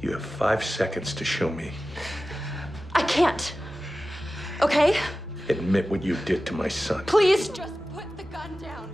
You have five seconds to show me. I can't. Okay? Admit what you did to my son. Please just put the gun down.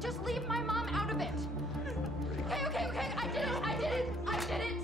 Just leave my mom out of it. Okay, okay, okay. I did it. I did it. I did it.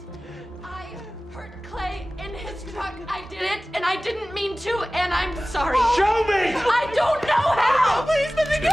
I hurt Clay in his truck. I did it, and I didn't mean to, and I'm sorry. Show me! I don't know how. Please let me go.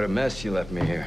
Quite a mess you left me here.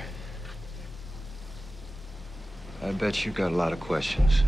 I bet you got a lot of questions.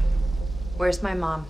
Where's my mom?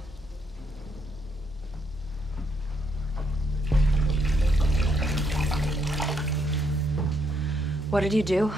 What did you do?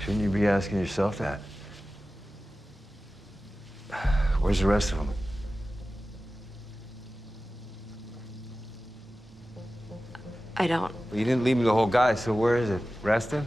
Shouldn't you be asking yourself that? Where's the rest of them? I don't. Well, you didn't leave me the whole guy, so where is it? Resting?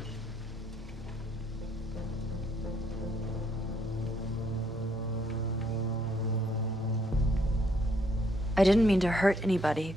I didn't mean to hurt anybody.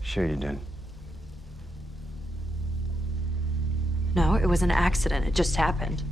Sure you did. No, it was an accident. It just happened.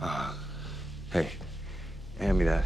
Ah, hey, hand me that.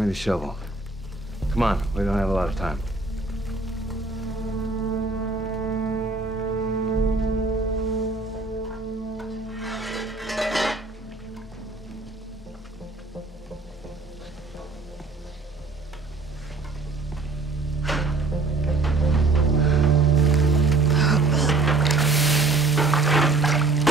Hand me the shovel. Come on, we don't have a lot of time.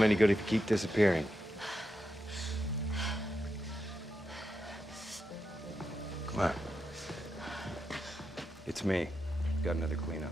Mom any good if you keep disappearing. Come on. It's me. Got another cleanup.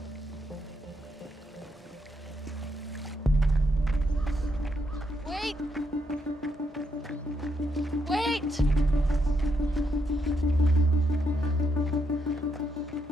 Wait! Wait!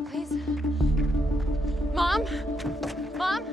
Please. Mom? Mom?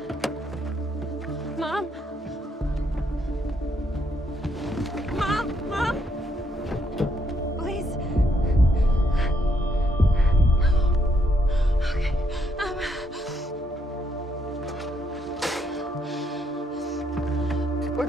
Mom? Mom?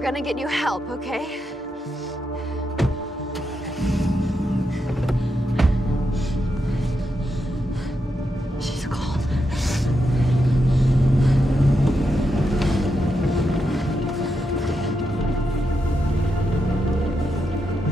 Gonna get you help, okay? She's cold.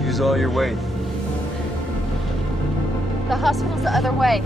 Use all your weight. The hospital's the other way.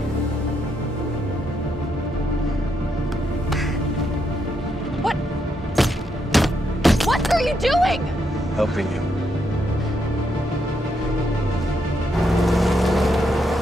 Helping you.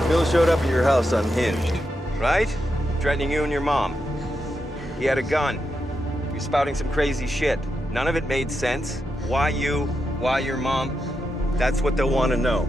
Bill showed up at your house unhinged, right? Threatening you and your mom. He had a gun. He was spouting some crazy shit. None of it made sense. Why you? Why your mom? That's what they'll want to know.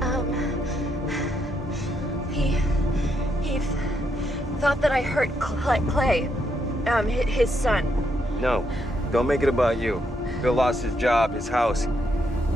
Um, he he th- thought that I hurt Clay, Clay, um, his son. No, don't make it about you. Bill lost his job, his house.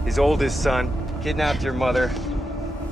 His oldest son kidnapped your mother.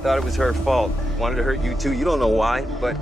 Thought it was her fault. Wanted to hurt you too. You don't know why, but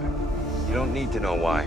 you don't need to know why.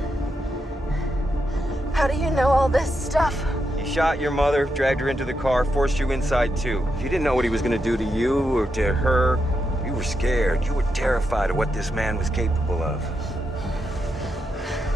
How do you know all this stuff? He shot your mother, dragged her into the car, forced you inside too. You didn't know what he was gonna do to you or to her. You were scared. You were terrified of what this man was capable of.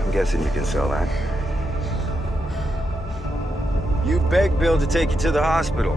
I'm guessing you can sell that. You begged Bill to take you to the hospital.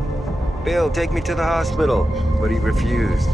Bill, take me to the hospital. But he refused.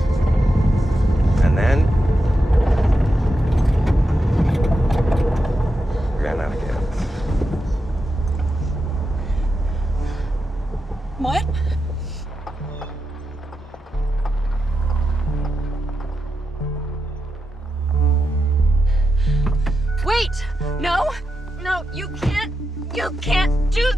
And then?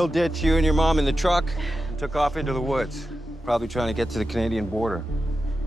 Here! Bill ditched you and your mom in the truck and took off into the woods. Probably trying to get to the Canadian border.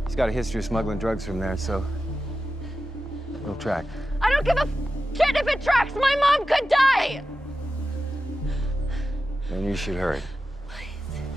He's got a history of smuggling drugs from there, so we'll track. I don't give a shit if it tracks! My mom could die! Then you should hurry.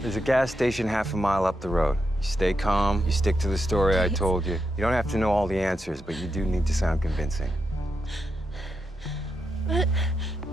There's a gas station half a mile up the road. You stay calm, you stick to the story I told you. You don't have to know all the answers, but you do need to sound convincing.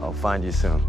I'll find you soon.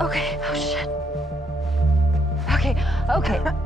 Okay. Okay. Oh shit. Okay.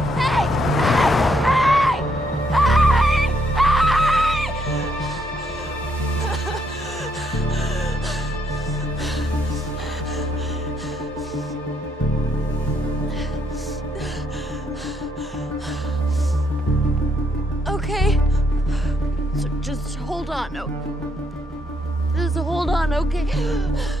Hold on. Just hold on, okay?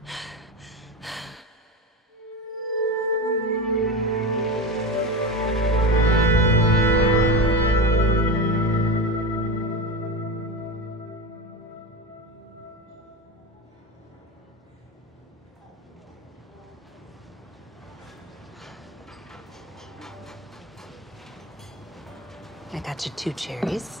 You two cherries.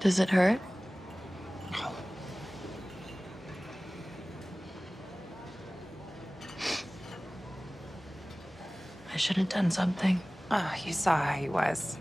Does it hurt? I should have done something. Oh, you saw how he was.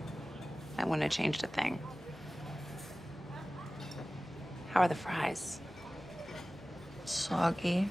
I wouldn't have changed a thing. How are the fries? Soggy.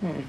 Hmm.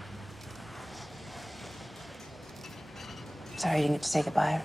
Sorry you didn't get to say goodbye.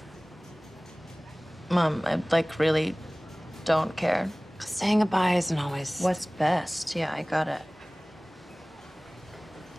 Mom, I like really don't care. Saying goodbye isn't always. What's best? Yeah, I got it.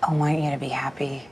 I want you to be happy.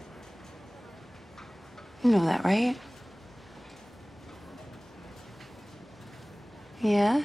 You know that, right? Yeah?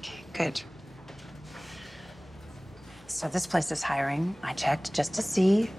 Okay, good. So this place is hiring. I checked just to see.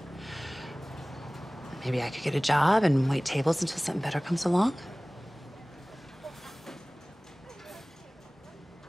Maybe I could get a job and wait tables until something better comes along.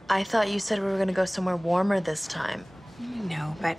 I thought you said we were gonna go somewhere warmer this time. No, but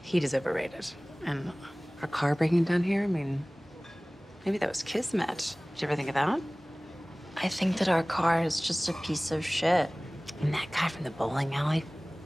heat is overrated. And our car breaking down here, I mean, maybe that was kismet. Did you ever think of that? I think that our car is just a piece of shit. And that guy from the bowling alley,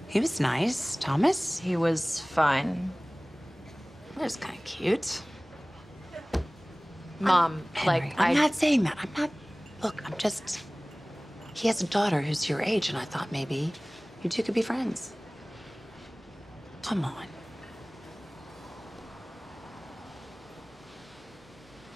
he was nice. Thomas, He was fine. he was kind of cute. Mom, Henry, like I'm I not saying that. I'm not. Look, I'm just. He has a daughter who's your age, and I thought maybe you two could be friends. Come on.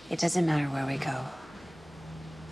It doesn't matter where we go,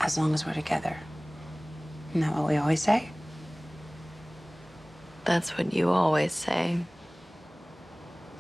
as long as we're together. Isn't that what we always say? That's what you always say.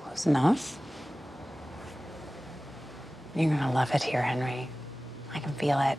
Close enough. You're gonna love it here, Henry. I can feel it.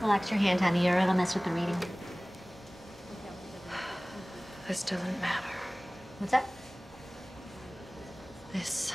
Relax your hand, honey, or it'll mess with the reading. This doesn't matter. What's that? This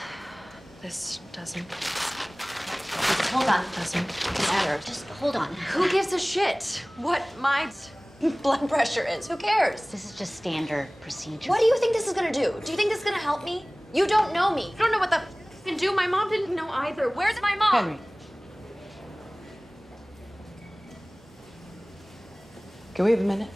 this doesn't Just hold on. doesn't matter. Just hold on. Who gives a shit what my blood pressure is? Who cares? This is just standard procedure. What do you think this is gonna do? Do you think this is gonna help me? You don't know me. You don't know what the can do. My mom didn't know either. Where's my mom? Henry. Can we have a minute?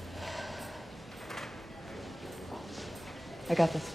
I got this.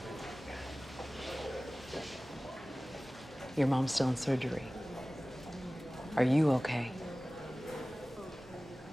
Your mom's still in surgery. Are you okay?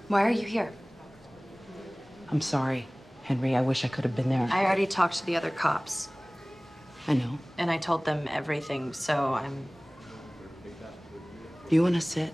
Why are you here? I'm sorry, Henry. I wish I could have been there. I already talked to the other cops, I know. and I told them everything. So I'm. Do you want to sit?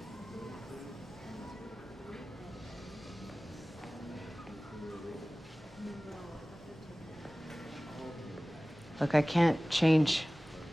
Look, I can't change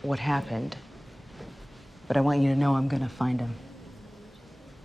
what happened, but I want you to know I'm gonna find him.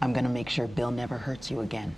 I'm gonna make sure Bill never hurts you again.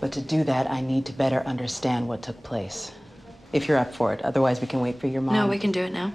But to do that, I need to better understand what took place. If you're up for it, otherwise we can wait for your mom. No, we can do it now.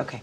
Okay.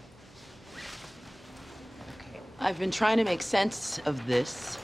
okay. I've been trying to make sense of this.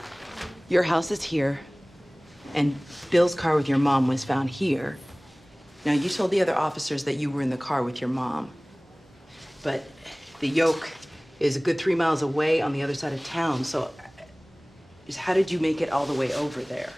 Your house is here, and Bill's car with your mom was found here. Now, you told the other officers that you were in the car with your mom, but the yoke is a good three miles away on the other side of town, so how did you make it all the way over there?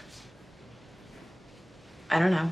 I don't know.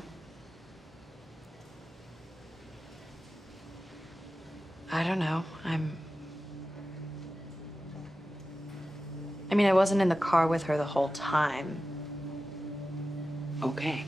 I don't know. I'm. I mean, I wasn't in the car with her the whole time. Okay.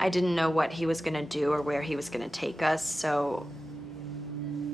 I didn't know what he was gonna do or where he was gonna take us, so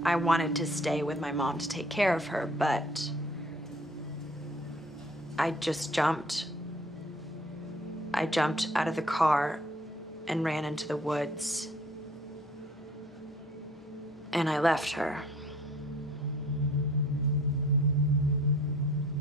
I wanted to stay with my mom to take care of her, but I just jumped. I jumped out of the car and ran into the woods. And I left her.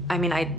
I mean, I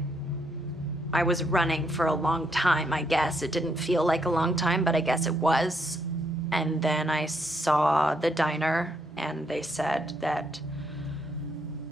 I was running for a long time, I guess. It didn't feel like a long time, but I guess it was. And then I saw the diner, and they said that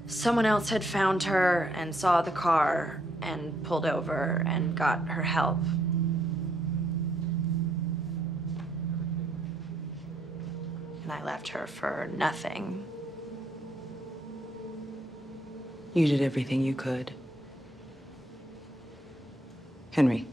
someone else had found her and saw the car and pulled over and got her help. And I left her for nothing. You did everything you could. Henry,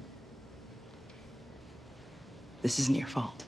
this isn't your fault.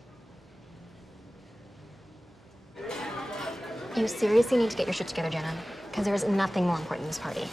You seriously need to get your shit together, Jenna. Because there is nothing more important than this party.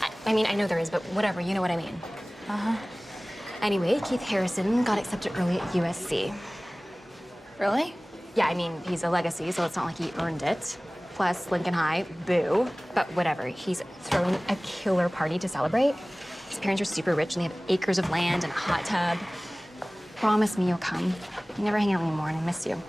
I, I mean, I know there is, but whatever, you know what I mean. Uh huh. Anyway, Keith Harrison got accepted early at USC. Really? Yeah, I mean, he's a legacy, so it's not like he earned it. Plus, Lincoln High, boo. But whatever, he's throwing a killer party to celebrate. His parents are super rich and they have acres of land and a hot tub. Promise me you'll come. You never hang out anymore, and I miss you.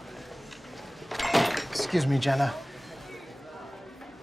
Excuse me, Jenna.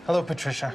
Hello, Patricia.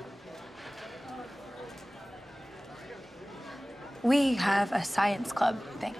We have a science club thing.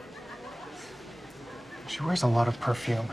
She wears a lot of perfume.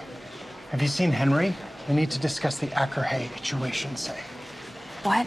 Have you seen Henry? We need to discuss the Acker Hay situation, say. What?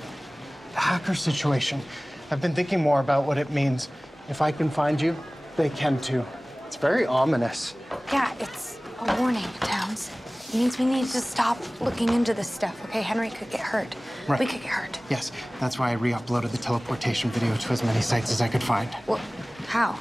The hacker situation. I've been thinking more about what it means. If I can find you, they can too. It's very ominous. Yeah, it's a warning, Towns. It means we need to stop looking into this stuff, okay? Henry could get hurt. Right. We could get hurt. Yes, that's why I re-uploaded the teleportation video to as many sites as I could find. Well, how?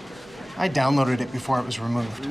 I downloaded it before it was removed.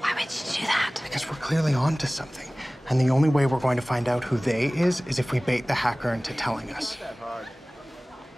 Why would you do that? Because we're clearly onto something. And the only way we're going to find out who they is, is if we bait the hacker into telling us.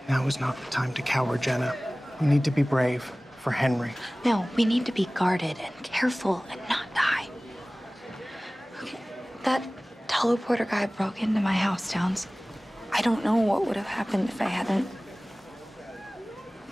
Now is not the time to cower, Jenna. We need to be brave for Henry. No, we need to be guarded and careful and not die. Okay, that teleporter guy broke into my house, Towns. I don't know what would have happened if I hadn't.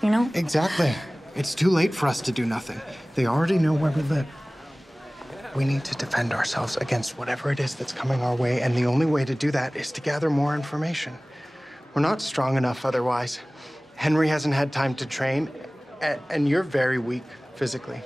You know? Exactly. It's too late for us to do nothing. They already know where we live. We need to defend ourselves against whatever it is that's coming our way, and the only way to do that is to gather more information. We're not strong enough otherwise. Henry hasn't had time to train, and you're very weak physically.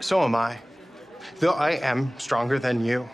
So am I. Though I am stronger than you.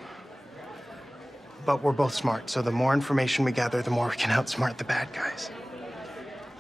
But we're both smart, so the more information we gather, the more we can outsmart the bad guys.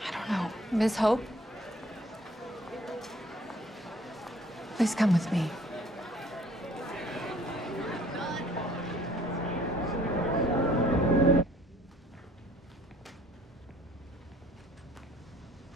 I don't know. Miss Hope? Please come with me.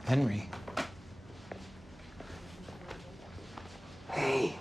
Henry. Hey.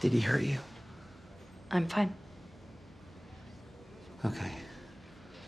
Did he hurt you? I'm fine. Okay.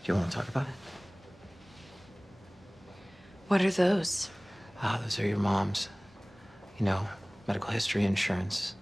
Do you want to talk about it? What are those? Ah, those are your mom's. You know, medical history insurance.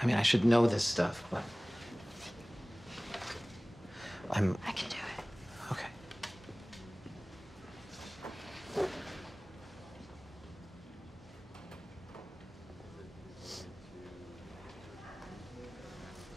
I mean, I should know this stuff, but. I'm. I can do it. Okay.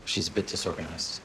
She's a bit disorganized.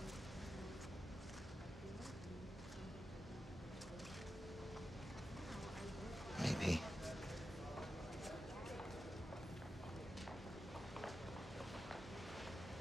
Maybe.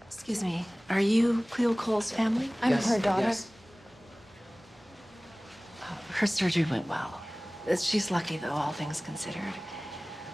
Excuse me. Are you Cleo Coles' family? I'm Yes, her daughter. yes. Her surgery went well. Uh, She's lucky, though, all things considered.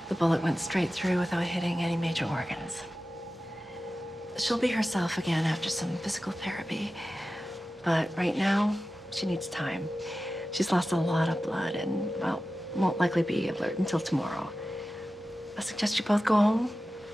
The bullet went straight through without hitting any major organs. She'll be herself again after some physical therapy. But right now, she needs time. She's lost a lot of blood and, well, won't likely be alert until tomorrow. I suggest you both go home,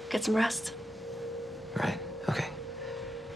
get some rest. Right. Okay.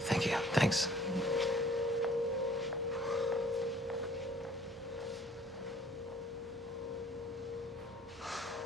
Thank you. Thanks.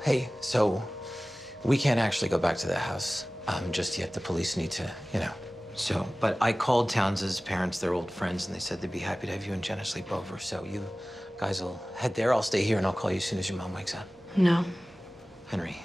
Hey, so we can't actually go back to the house um, just yet. The police need to, you know. So, but I called Towns' parents, they're old friends, and they said they'd be happy to have you and Jenna sleep over. So you guys will head there. I'll stay here and I'll call you as soon as your mom wakes up. No, Henry.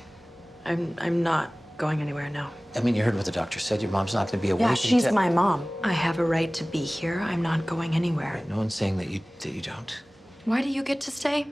I'm I'm not going anywhere, no. I mean, you heard what the doctor said. Your mom's not going to be awake. Yeah, she's until- my mom. I have a right to be here. I'm not going anywhere. No one's saying that you that you don't. Why do you get to stay?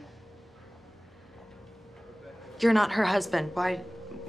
You're not her husband. Why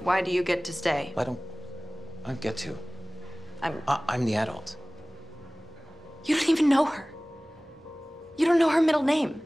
why do you get to stay? I don't. I get to. I'm. I, I'm the adult. You don't even know her. You don't know her middle name.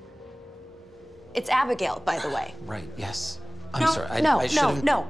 It's Abigail, by the way. Right. Yes. I'm no, sorry. I, no, I no, no.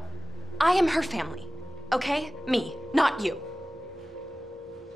I am her family. Okay? Me, not you.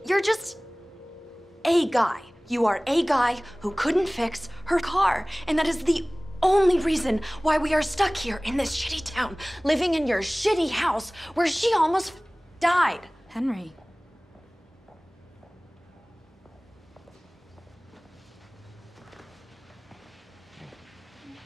You're just a guy. You are a guy who couldn't fix her car. And that is the only reason why we are stuck here in this shitty town, living in your shitty house where she almost died. Henry.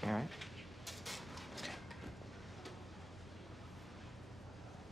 All right.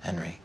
Henry,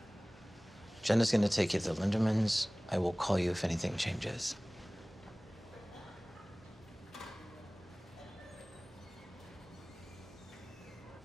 Jenna's going to take you to the Lindermans. I will call you if anything changes.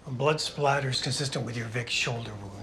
Blood splatter is consistent with your Vic's shoulder wound.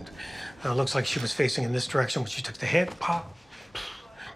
Uh, looks like she was facing in this direction when she took the hit. Pop.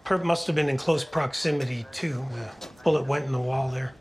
Perp must have been in close proximity, too. The bullet went in the wall there.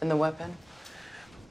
And the weapon?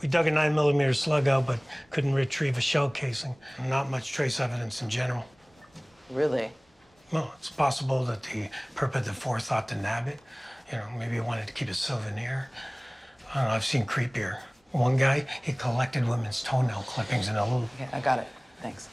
We dug a 9mm slug out, but couldn't retrieve a shell casing. Not much trace evidence in general. Really? Well, it's possible that the perp had the forethought to nab it. You know, maybe he wanted to keep a souvenir. I don't know, I've seen creepier. One guy, he collected women's toenail clippings in a little. Okay, I got it. Thanks.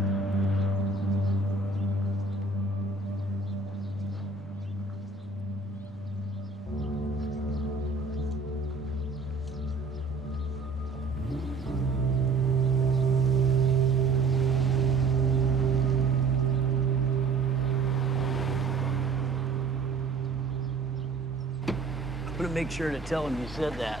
Make sure to tell him you said that.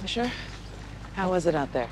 Fisher, how was it out there?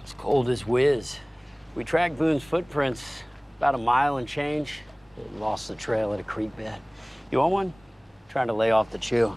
It's cold as whiz. We tracked Boone's footprints about a mile and change. Lost the trail at a creek bed. You want one? Trying to lay off the chew.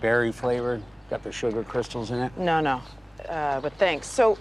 Berry flavored, got the sugar crystals in it. No, no. Uh, but thanks. So,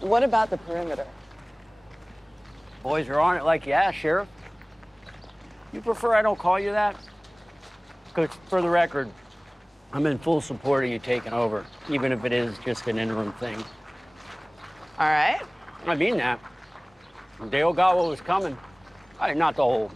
what about the perimeter? Boys are on it like you asked, Sheriff. You prefer I don't call you that? Because, for the record, I'm in full support of you taking over, even if it is just an interim thing. All right. I mean that. Dale got what was coming. I, not the whole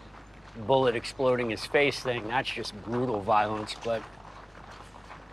bullet exploding his face thing. That's just brutal violence, but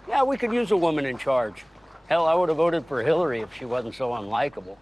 yeah, we could use a woman in charge. Hell, I would have voted for Hillary if she wasn't so unlikable.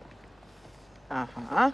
Uh-huh.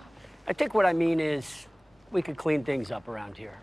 I think what I mean is we could clean things up around here.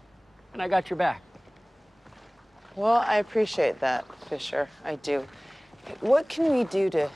And I got your back. Well, I appreciate that, Fisher. I do. What can we do to,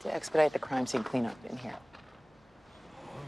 to expedite the crime scene cleanup in here?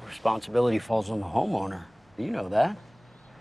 Responsibility falls on the homeowner. You know that.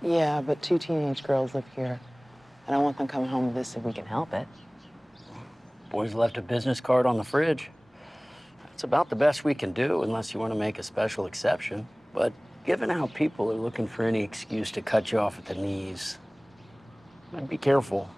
Yeah, but two teenage girls live here. And I don't want them coming home with this if we can help it. Boys left a business card on the fridge. That's about the best we can do, unless you want to make a special exception. But given how people are looking for any excuse to cut you off at the knees, I'd be careful.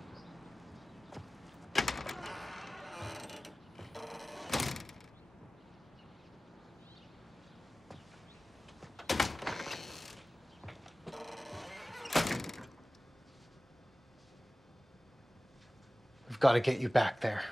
We've got to get you back there.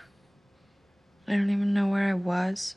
I don't even know where I was.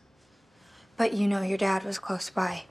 But you know your dad was close by.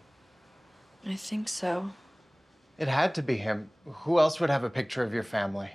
I think so. It had to be him. Who else would have a picture of your family?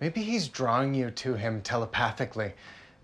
Maybe he's drawing you to him telepathically,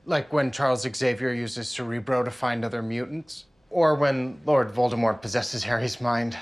like when Charles Xavier uses Cerebro to find other mutants, or when Lord Voldemort possesses Harry's mind.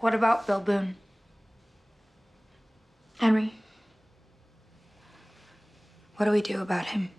What about Bill Boone? Henry? What do we do about him?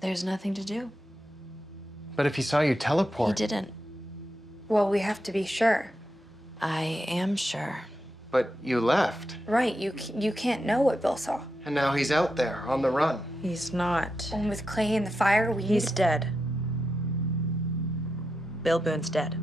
There's nothing to do. But if he saw you teleport. He didn't. Well, we have to be sure. I am sure. But you left. Right, you, you can't know what Bill saw. And now he's out there on the run. He's not. And with Clay in the fire, we He's dead. Bill Boone's dead.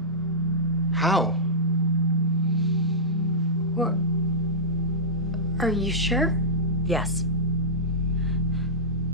How? What? Are you sure? Yes.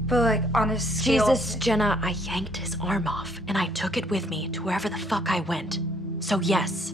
But like on a scale. Jesus, Jenna, I yanked his arm off and I took it with me to wherever the fuck I went. So, yes.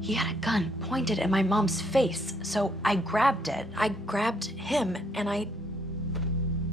He had a gun pointed at my mom's face, so I grabbed it. I grabbed him and I.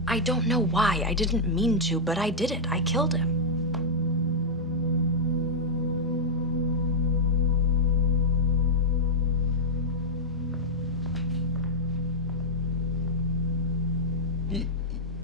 I don't know why. I didn't mean to, but I did it. I killed him.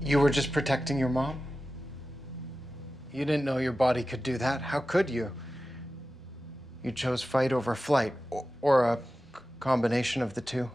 You were just protecting your mom? You didn't know your body could do that. How could you? You chose fight over flight, or, or a combination of the two.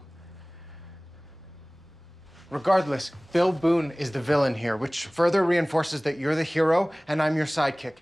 Regardless, Bill Boone is the villain here, which further reinforces that you're the hero and I'm your sidekick.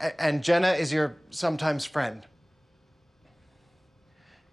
A- and Jenna is your sometimes friend.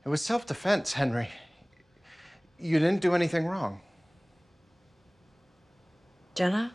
It was self defense, Henry. You didn't do anything wrong. Jenna?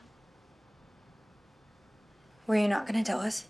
Were you not gonna tell us?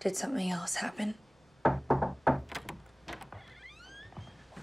Did something else happen?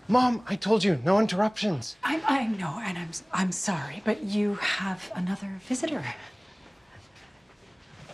Mom, I told you, no interruptions. I, I know, and I'm, I'm sorry, but you have another visitor.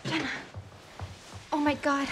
Jenna. Oh my god.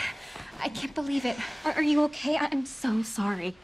I can't believe it. Are, are you okay? I- I'm so sorry.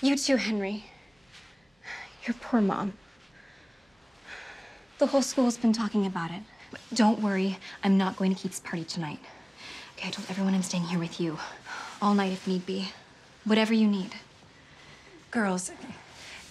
You too, Henry. Your poor mom. The whole school's been talking about it. But don't worry, I'm not going to Keith's party tonight. Okay, I told everyone I'm staying here with you. All night if need be. Whatever you need. Girls,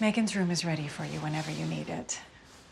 Megan's room is ready for you whenever you need it.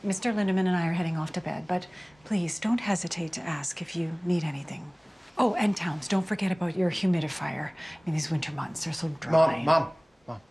Mr. Lindemann and I are heading off to bed, but please don't hesitate to ask if you need anything. Oh, and Towns, don't forget about your humidifier. I mean, these winter months they're so dry. Mom, Mom,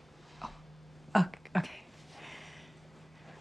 Mom. Oh, okay. Okay.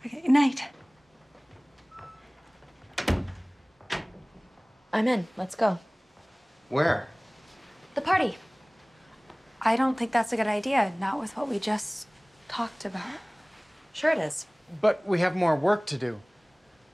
Okay. Night. I'm in. Let's go. Where? The party. I don't think that's a good idea, not with what we just talked about. Sure it is. But we have more work to do,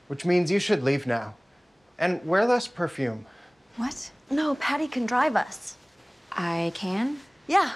which means you should leave now. And wear less perfume. What? No, Patty can drive us. I can? Yeah.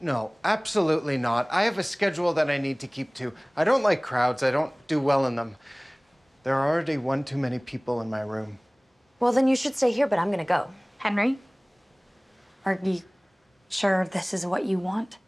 No, absolutely not. I have a schedule that I need to keep to. I don't like crowds, I don't do well in them. There are already one too many people in my room. Well, then you should stay here, but I'm gonna go. Henry? Are you sure this is what you want?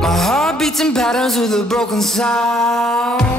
My heart beats in patterns with a broken sound.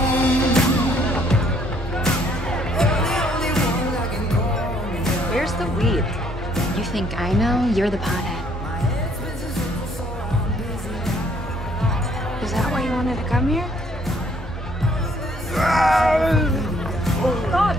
Where's the weed? You think I know? You're the pothead. Is that why you wanted to come here? Oh, God!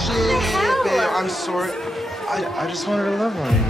Shit, babe, I'm sorry. I, I just wanted to love on you.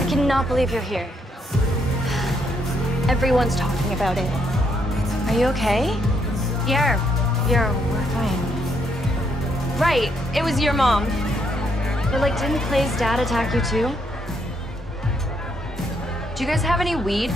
I cannot believe you're here. Everyone's talking about it. Are you okay? Yeah, yeah, we're fine. Right. It was your mom. But like, didn't Clay's dad attack you too? Do you guys have any weed?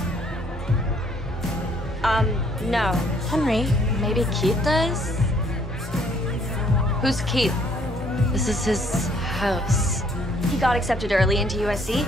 Um, no. Henry, maybe Keith does? Who's Keith? This is his house. He got accepted early into USC?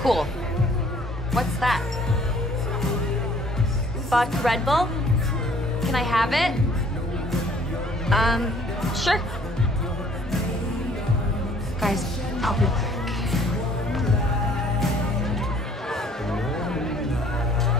Cool. What's that? Buck Red Bull? Can I have it? Um, sure. Guys, I'll be back.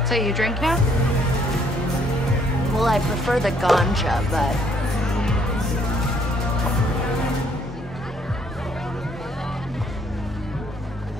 So you drink now? Well, I prefer the ganja, but...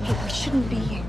Hey, we shouldn't be here.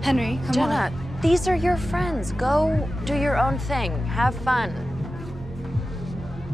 Henry, come Jenna. on these are your friends. Go do your own thing. Have fun.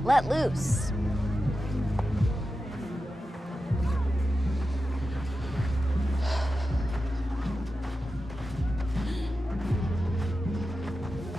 Let loose.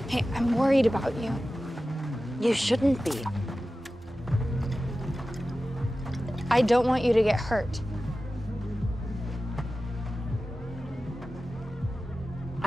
Hey, I'm worried about you. You shouldn't be. I don't want you to get hurt.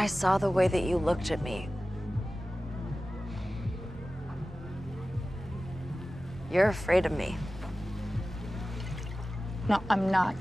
I saw the way that you looked at me. You're afraid of me. No, I'm not.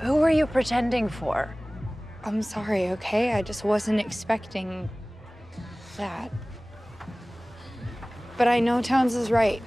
Who were you pretending for? I'm sorry, okay? I just wasn't expecting that. But I know Towns is right.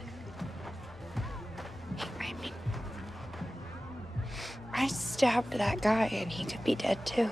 I mean, I stabbed that guy and he could be dead too.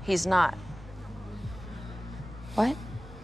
He's not. What?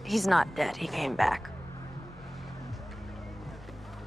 He's not dead. He came back.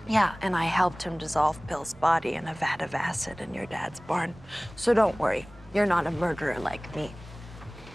Yeah, and I helped him dissolve Bill's body in a vat of acid in your dad's barn. So don't worry. You're not a murderer like me.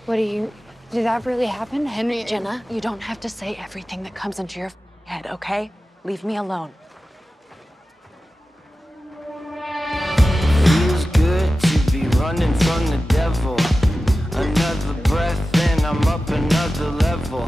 What do you. Did that really happen? Henry. Jenna, you don't have to say everything that comes into your head, okay? Leave me alone. Feels good to be running from the devil. Another breath and I'm up another level.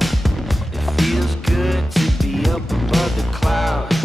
It feels good to be up above the clouds.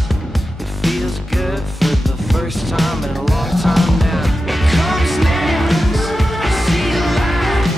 It feels good for the first time in a long time now. It comes now. I see a light.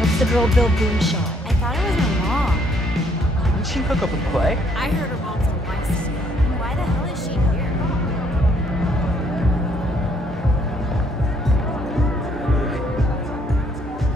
What's the girl Bill Boone shot? Up with Clay? I heard her mom's a wife. Why the hell is she here?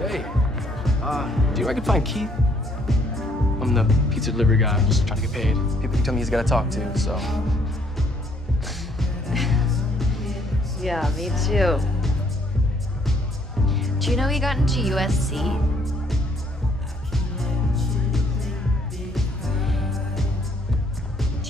Hey, uh, do you reckon find Keith? I'm the pizza delivery guy. I'm just trying to get paid. People can tell me he's got to talk to, so. Yeah, me too. Do you know he got into USC?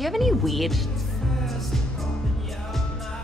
You have any weed?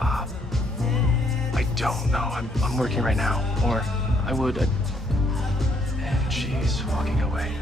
I don't know. I'm, I'm working right now. Or I would. Uh, she's walking away.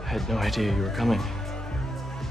I had no idea you were coming.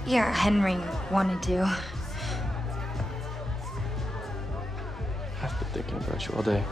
Yeah, Henry wanted to. You all day.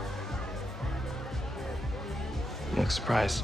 You look surprised.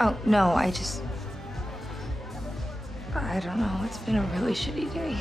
Oh, no, I just. I don't know. It's been a really shitty day.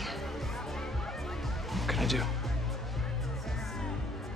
What can I do?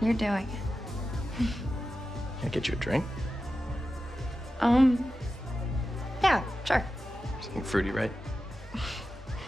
You're doing it. Can I get you a drink? Um. Yeah, sure. Something fruity, right?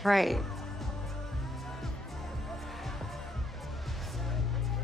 Right.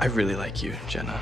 I really like you, Jenna.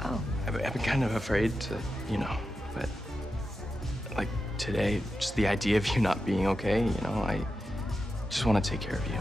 Oh. I've, I've been kind of afraid to, you know, but like today, just the idea of you not being okay, you know, I just want to take care of you.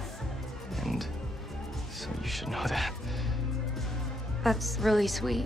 And so you should know that. That's really sweet.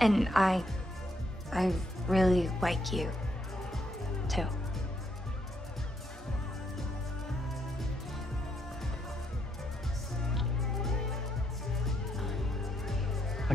And I. I really like you,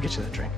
get you that drink.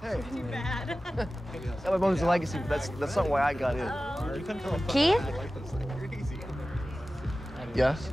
Hey. Yeah, my mother's a legacy, but that's that's not why I got in. Keith? Yes?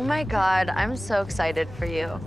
Oh my God, I'm so excited for you.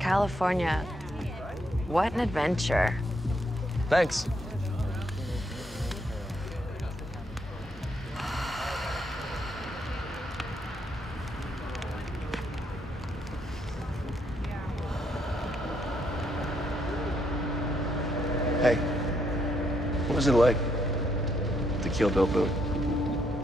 California, what an adventure. Thanks. Hey, what was it like to kill Bill Boone?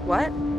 What?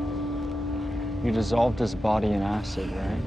You dissolved his body in acid, right?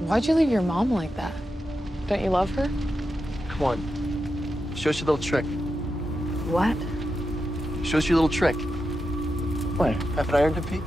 Why'd you leave your mom like that? Don't you love her? Come on. Show us your little trick. What? Show us your little trick. What? Haven't I earned it, Pete?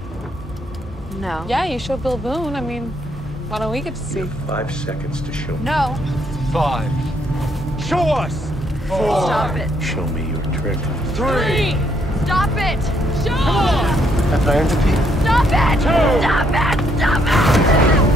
No. Yeah, you showed Bill Boone. I mean, why don't we get to see? Five seconds to show me. No. Five. Show us. Four. Stop it. Show me your trick. Three. Stop it. Show. Earned it, Pete? Stop it. Stop it. Stop it.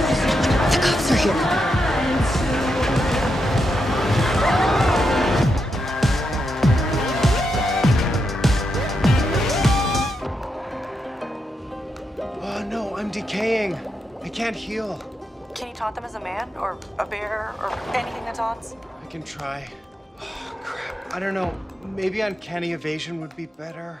Uncanny evasion would be better.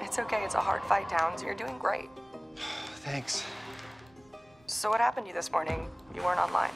It's okay. It's a hard fight, Towns. You're doing great. Thanks. So what happened to you this morning? You weren't online.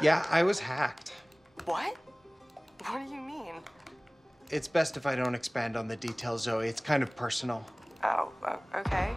Yeah, I was hacked. What? What do you mean? It's best if I don't expand on the details, Zoe. It's kind of personal. Oh, oh okay.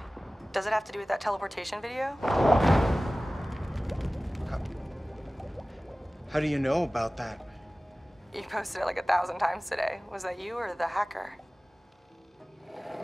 Does it have to do with that teleportation video? How do you know about that? You posted it like a thousand times today. Was that you or the hacker?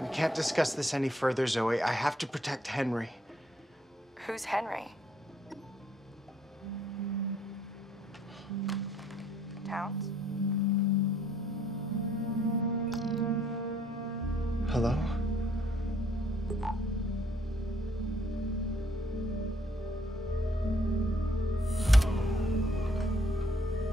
We can't discuss this any further, Zoe. I have to protect Henry. Who's Henry? Towns? Hello?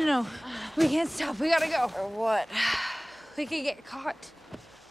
No, no. We can't stop. We gotta go. For what? We could get caught.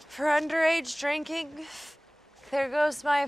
For underage drinking? There goes my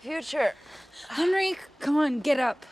future. Henry, come on, get up.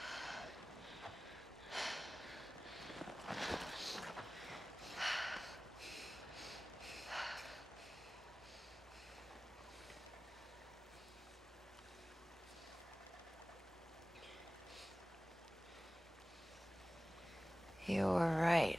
You were right.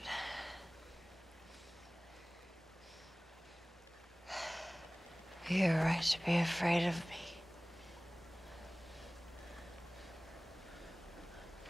You're right to be afraid of me.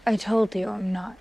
I told you I'm not.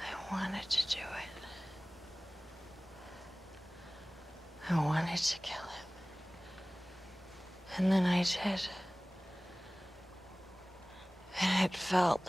I wanted to do it. I wanted to kill him. And then I did. And it felt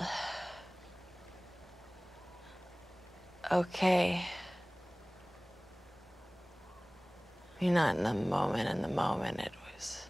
okay. You're not in the moment. In the moment, it was.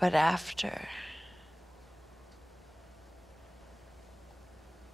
But after.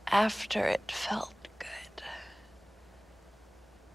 After it felt good.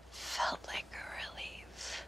Felt like a relief.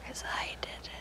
Because I did it.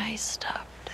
I stopped.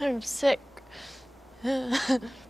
I'm sick.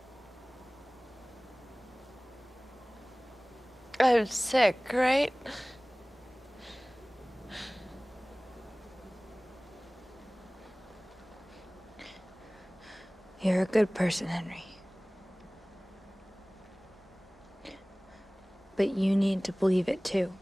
I'm sick, right? You're a good person, Henry. But you need to believe it too.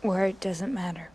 Where it doesn't matter.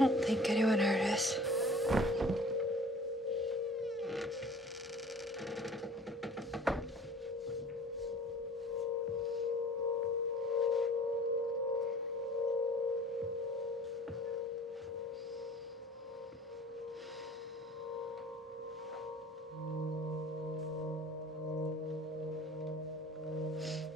I don't think anyone hurt us.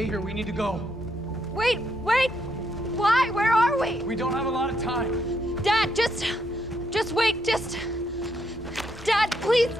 Stay here. We need to go. Wait, wait! Why? Where are we? We don't have a lot of time. Dad, just. Just wait, just. Dad, please.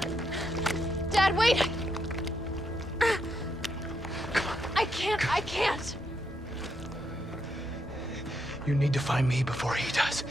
Dad, wait. I can't, I can't. You need to find me before he does.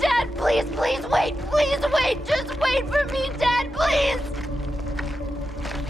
Dad, please, please wait, please wait, just wait for me, Dad, please.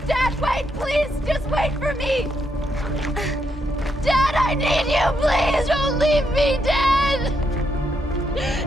Dad, wait, please, just wait for me. Dad, I need you, please, don't leave me, Dad.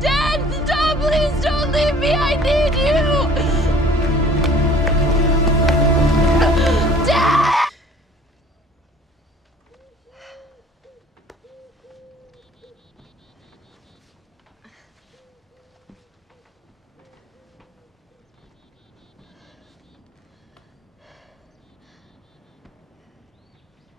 Dad, stop, please don't leave me, I need you.